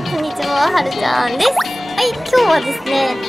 こんにちは、はるちゃんです。はい、今日はですね、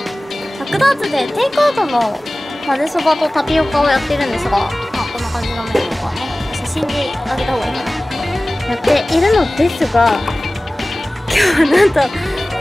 白ダーツでテイクアウトの混ぜそばとタピオカをやってるんですが、まあ、こんな感じのメニューはね、写真であげた方がいいかな。やっているのですが、今日はなんと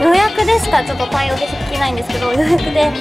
予約でしかちょっと対応できないんですけど、予約で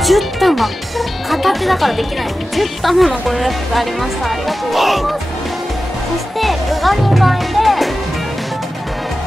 10玉、片手だからできないので、10玉のご予約がありました。ありがとうございます。そして、具が2倍で、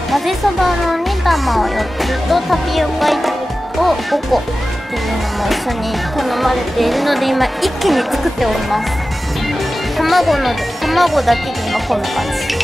混ぜそばの2玉を4つとタピオカを5個っていうのも一緒に頼まれているので今一気に作っております。卵の卵だけで今こんな感じ。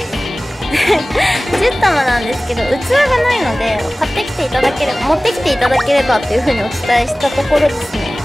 10玉なんですけど器がないので買ってきていただければ持ってきていただければっていうふうにお伝えしたところですね。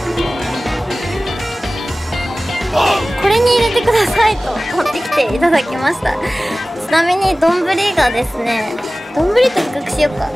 これに入れてくださいと持ってきていただきました。ちなみに丼がですね丼と比較しようか。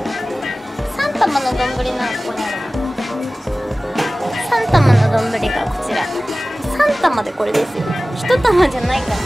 3玉の丼なのここにある3玉の丼がこちら。3玉でこれですよ。1玉じゃないからち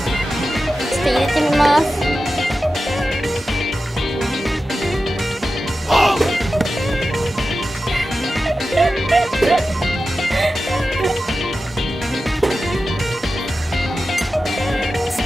ょっと入れてみます。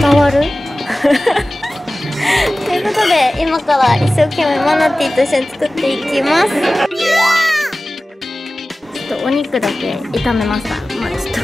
伝わる？ことで今から一生懸命マナティーと一緒に作っていきます。ちょっとお肉だけ炒めました。まあちょっ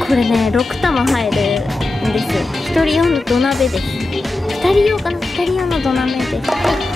とこれね6玉入るんですよ。1人用の土鍋です。2人用かな？2人用の土鍋です。はい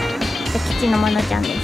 吉のまなちゃんです。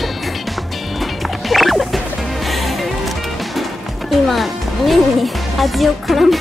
今麺に味を絡め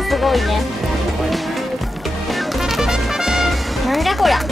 がすごいね。なんじゃこりゃ。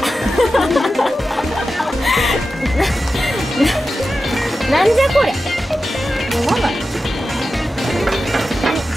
なんじゃこりゃ。もうなんだ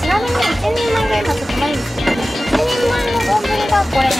ちなみに1人前が今ちょっとないんですけど1人前の丼がこれね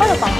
あるか。な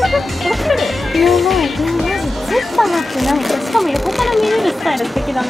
わかる。やばい。いやマジ。ゼッパマって。何しかも横から見れるスタイル素敵だね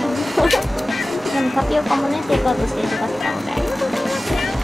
タピオカもねテイクアウトしていただけたので。ありがとうございます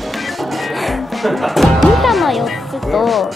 2玉4つと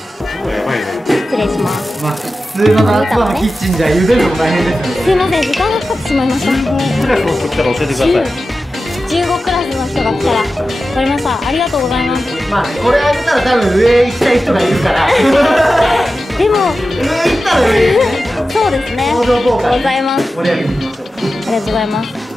失礼します。まあ普通の夏場のキッチンじゃ茹でるの大変ですよね。すいません時間がかかってしまいました。15クラスを作ったら教えてください。15クラスの人が来たらわかりました。ありがとうございます。まあこれあげたら多分上行きたい人がいるから。でも上行ったら上ね。そうですね。ございます。ありがとうございます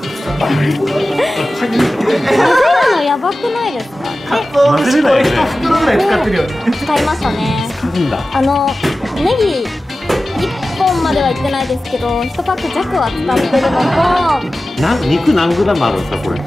のやばくないですか？カツオ節これ1袋ぐらい使ってるよね使いましたねなんだ。あのネギ1本まではいってないですけど1パック弱は使ってるのなん肉何グラムあるんですかこれ？と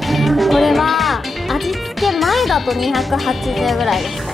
これは味付け前だと280ぐらいです。ね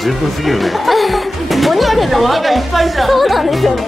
十分すぎるね。お肉だけで。お腹いっぱいじゃん。そうなんですよね。も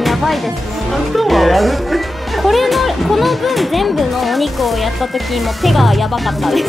うやばいですね。やるこれのこの分全部のお肉をやった時も手がやばかったです。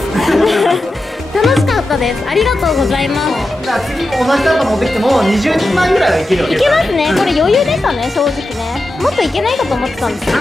楽しかったです。ありがとうございます。だから次も同じだと持ってきても20人前ぐらいはいけるよいけますね。これ余裕でしたね正直ね。もっといけないかと思ってたんです。よ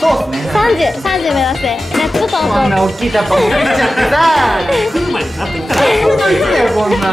そうですね。30、30目指してねちょっとこんあな大きいタッパー持ってきちゃってさ。来る前になってきたらこんな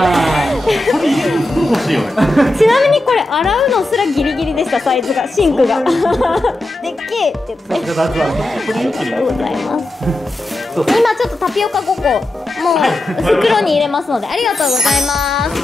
これ欲しいよねとちなみにこれ洗うのすらギリギリでしたサイズがシンクが。でっけえって言ってありがとうございます今ちょっとタピオカ5個もう袋に入れますのでありがとうございます。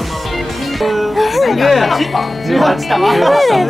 すげえ18玉。す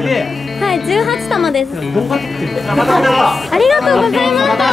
げえはい18玉。ですありがとうございました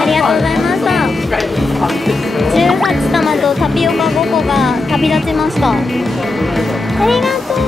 ありがとうございました18玉とタピオカ5個が旅立ちました。ありがとう。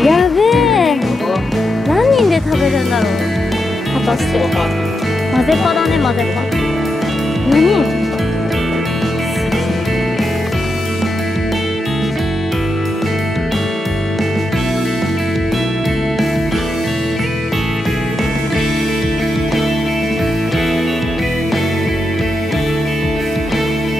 やべえ。何人で食べるんだろう。果たして。混ぜパだね混ぜパ